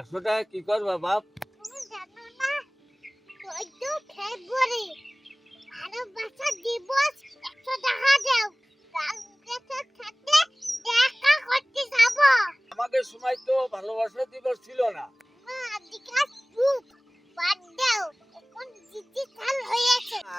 একশো টাকা কি করবা বাপ? তুমি জানো না চোদ্দ ফেব্রুয়ারি ভালোবাসা দিবস একশো টাকা দাও। দেখা করতে যাব। আমাদের সময় তো ভালোবাসা দিবস ছিল না।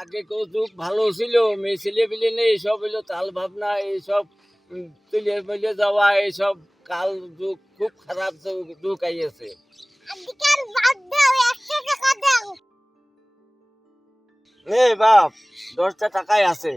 আগে কেউ যুগ ভালো ছিল মেয়ে ছেলে পেলে নেই এইসব হইল তাল ভাবনা এইসব তুলে মিলে যাওয়া এইসব কাল যুগ খুব খারাপ যুগ- আইয়াছে। এই বাপ দশটা টাকাই আছে।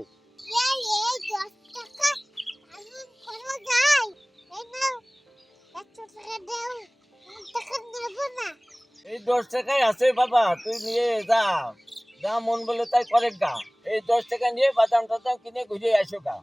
না। এই দশ টাকাই আছে বাবা তুই নিয়ে যা। যা মন বলে তাই করে গা। এই দশ টাকা নিয়ে বাদাম টাদাম কিনে ঘুরে আসো গা।